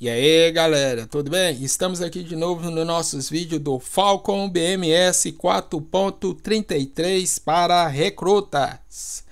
E aí galera, tudo bem? Estamos aqui de novo no nossos vídeos do Falcon BMS 4.33 para recrutas.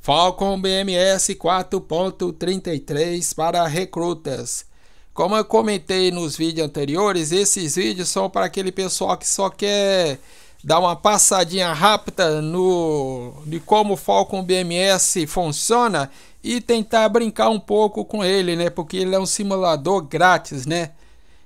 Falcon BMS 4.33 para recrutas. Como eu comentei nos vídeos anteriores, esses vídeos são para aquele pessoal que só quer dar uma passadinha rápida no de como o Falcon BMS funciona e tentar brincar um pouco com ele, né? Porque ele é um simulador grátis, né?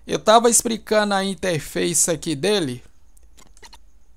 Eu tava explicando a interface aqui dele.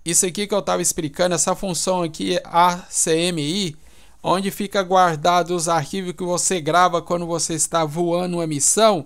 Isso aqui que eu tava explicando, essa função aqui é ACMI, onde fica guardado os arquivos que você grava quando você está voando uma missão.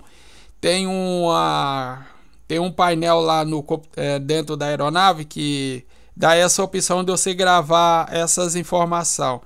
Tem uma tem um painel lá no é, dentro da aeronave que dá essa opção de você gravar essas informações.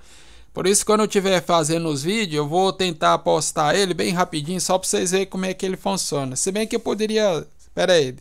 Por isso, quando eu estiver fazendo os vídeos, eu vou tentar postar ele bem rapidinho, só para vocês verem como é que ele funciona. Se bem que eu poderia... Pera aí,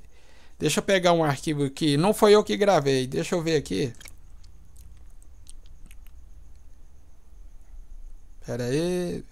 deixa eu pegar um arquivo aqui. Não foi eu que gravei, deixa eu ver aqui. Pera aí,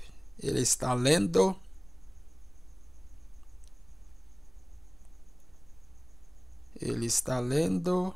ele está lendo. Ele está lendo.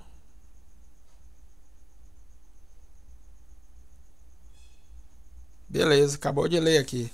Beleza, acabou de ler aqui.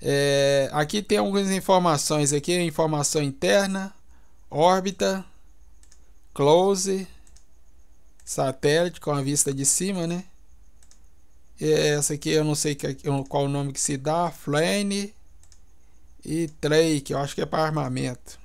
É, aqui tem algumas informações aqui, informação interna, órbita, close, satélite com a vista de cima, né? Essa aqui eu não sei qual o nome que se dá, flane e tray, que eu acho que é para armamento.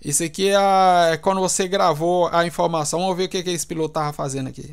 Isso aqui é, é, quando você gravou a informação. Vamos ver o que, que esse piloto estava fazendo aqui.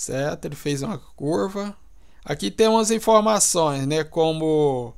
Certo? Ele fez uma curva. Aqui tem umas informações, né? Como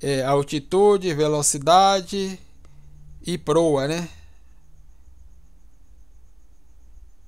é, altitude, velocidade e proa, né?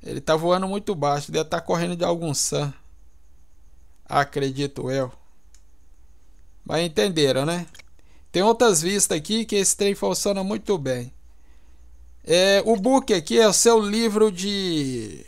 Ele tá voando muito baixo, deve estar tá correndo de algum sun. Acredito eu. Mas entenderam, né? Tem outras vistas aqui que esse trem funciona muito bem. É, o book aqui é o seu livro de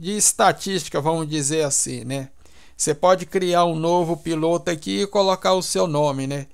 de estatística, vamos dizer assim, né? Você pode criar um novo piloto aqui e colocar o seu nome, né?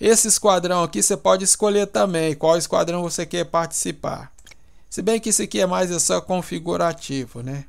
Esse esquadrão aqui você pode escolher também qual esquadrão você quer participar. Se bem que isso aqui é mais é só configurativo, né?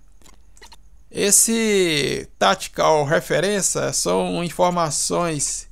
Esse Tactical Referência são informações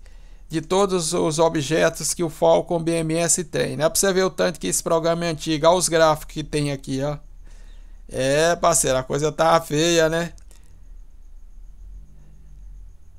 de todos os objetos que o Falcon BMS tem. Né? Para você ver o tanto que esse programa é antigo. Olha os gráficos que tem aqui, ó. É, parceiro, a coisa tá feia, né?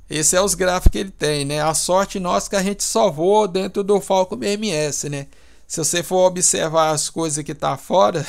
Esse é os gráficos que ele tem, né? A sorte nossa é que a gente só voa dentro do Falcon BMS, né? Se você for observar as coisas que tá fora,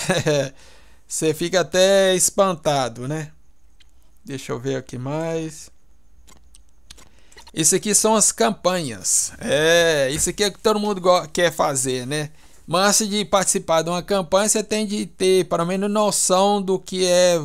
você fica até espantado, né? Deixa eu ver aqui mais. Isso aqui são as campanhas. É, isso aqui é que todo mundo quer fazer, né? Mas antes de participar de uma campanha, você tem de ter pelo menos noção do que é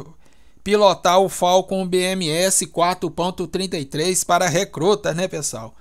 pilotar o Falcon BMS 4.33 para recrutas, né, pessoal?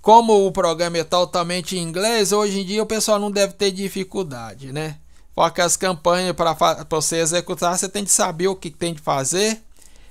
Como o programa é totalmente em inglês, hoje em dia o pessoal não deve ter dificuldade, né? Porque as campanhas para você executar, você tem de saber o que tem de fazer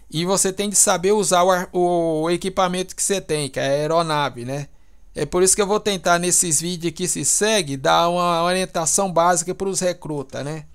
e você tem de saber usar o, o equipamento que você tem, que é a aeronave, né? É por isso que eu vou tentar nesses vídeos que se segue dar uma orientação básica para os recrutas, né?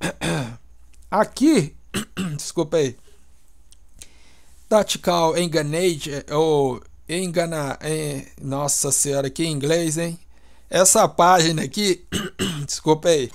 Aqui, desculpa aí. Tactical Engage ou engana, é, nossa senhora, que inglês, hein? Essa página aqui, desculpa aí,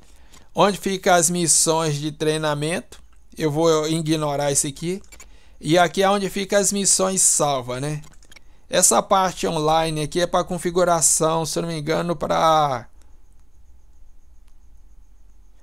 onde fica as missões de treinamento. Eu vou ignorar isso aqui. E aqui é onde fica as missões salva, né? Essa parte online aqui é para configuração, se eu não me engano, para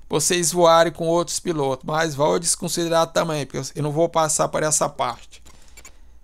vocês voarem com outros pilotos, mas vou desconsiderar também, porque eu não vou passar por essa parte.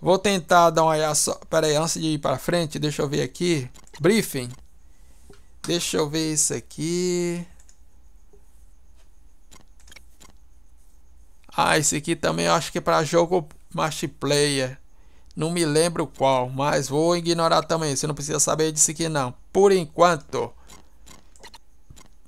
Vou tentar dar uma olhada só. Pera aí, antes de ir para frente, deixa eu ver aqui. Briefing. Deixa eu ver isso aqui. Ah, esse aqui também eu acho que é para jogo multiplayer. Não me lembro qual, mas vou ignorar também. Você não precisa saber disso aqui não. Por enquanto.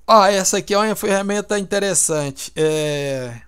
Ah, essa aqui é uma ferramenta interessante. É...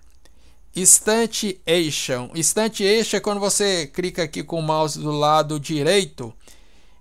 Instantiation. Instantiation é quando você clica aqui com o mouse do lado direito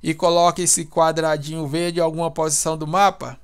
e coloca esse quadradinho verde em alguma posição do mapa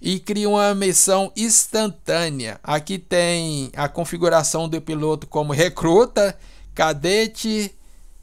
e cria uma missão instantânea. Aqui tem a configuração do piloto como recruta, cadete,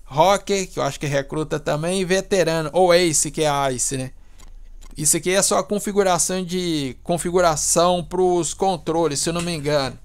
rocker, que eu acho que recruta também, e veterano, ou ace, que é ace, né? Isso aqui é só a configuração de configuração para os controles, se eu não me engano.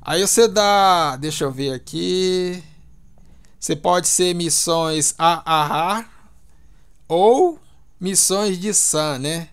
Aí você dá, deixa eu ver aqui. Você pode ser missões AAA ou missões de SAN, né?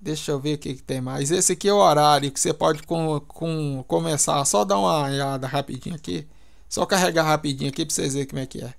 Deixa eu ver o que, que, tem mais. Esse aqui é o horário que você pode com, com, começar. Só dar uma olhada rapidinho aqui. Só carregar rapidinho aqui para vocês verem como é que é.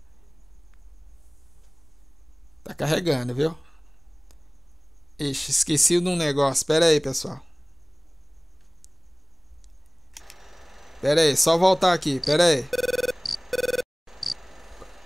Tá carregando, viu? Ixi, esqueci de um negócio. Espera aí, pessoal. Pera aí, só voltar aqui, pera aí.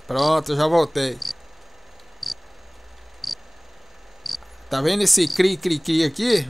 Pronto, já voltei. Tá vendo esse cri cri cri aqui?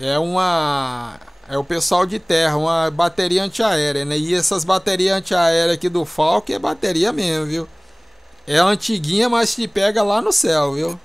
É uma é o pessoal de terra, uma bateria antiaérea, né? E essas baterias antiaéreas aqui do Falcon é bateria mesmo, viu? É antiguinha, mas te pega lá no céu, viu?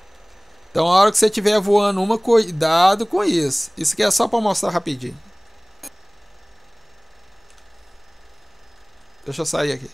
Então, a hora que você estiver voando uma, cuidado com isso. Isso aqui é só para mostrar rapidinho. Deixa eu sair aqui.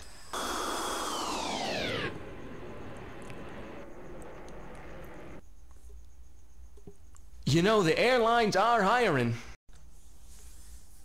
You know, the airlines are hiring.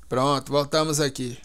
Pronto, voltamos aqui.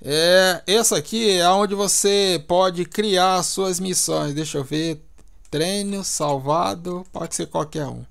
É, essa aqui é onde você pode criar suas missões. Deixa eu ver. Treino, salvado, pode ser qualquer um.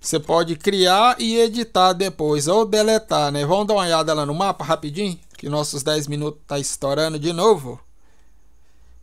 Você pode criar e editar depois, ou deletar, né? Vamos dar uma olhada lá no mapa rapidinho? que nossos 10 minutos tá estourando de novo.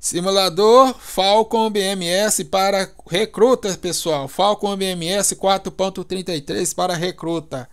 Simulador Falcon BMS para recruta, pessoal. Falcon BMS 4.33 para recruta.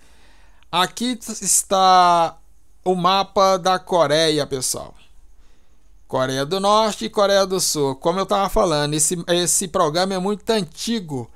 Aqui está o mapa da Coreia, pessoal. Coreia do Norte e Coreia do Sul. Como eu estava falando, esse, esse programa é muito antigo.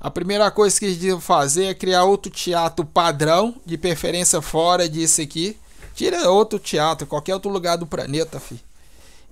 A primeira coisa que eles deviam fazer é criar outro teatro padrão, de preferência fora disso aqui Tira outro teatro, qualquer outro lugar do planeta, fi.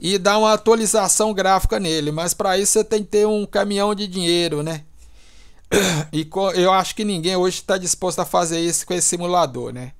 E dá uma atualização gráfica nele. Mas para isso você tem que ter um caminhão de dinheiro, né? E eu acho que ninguém hoje está disposto a fazer isso com esse simulador, né?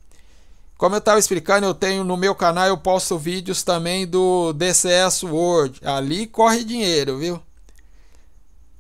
Como eu estava explicando, eu tenho no meu canal, eu posto vídeos também do DCS World. Ali corre dinheiro, viu?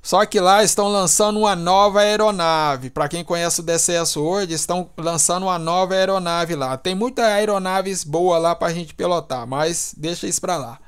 Só que lá estão lançando uma nova aeronave. Para quem conhece o DCS World, estão lançando uma nova aeronave lá. Tem muitas aeronaves boas lá para a gente pilotar, mas deixa isso para lá.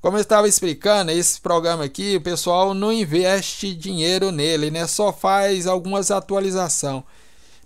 Como eu estava explicando, esse programa aqui, o pessoal não investe dinheiro nele, né? Só faz algumas atualizações.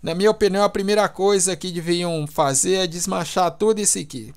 Na minha opinião, a primeira coisa que deviam fazer é desmanchar tudo isso aqui.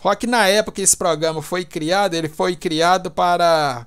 Só que na época que esse programa foi criado, ele foi criado para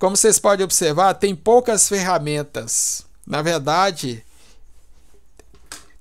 como vocês podem observar, tem poucas ferramentas. Na verdade,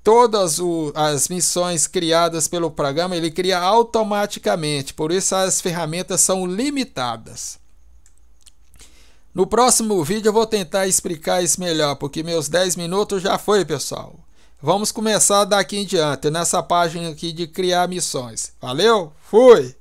todas o, as missões criadas pelo programa ele cria automaticamente, por isso as ferramentas são limitadas. No próximo vídeo eu vou tentar explicar isso melhor, porque meus 10 minutos já foi, pessoal. Vamos começar daqui em diante, nessa página aqui de criar missões. Valeu? Fui!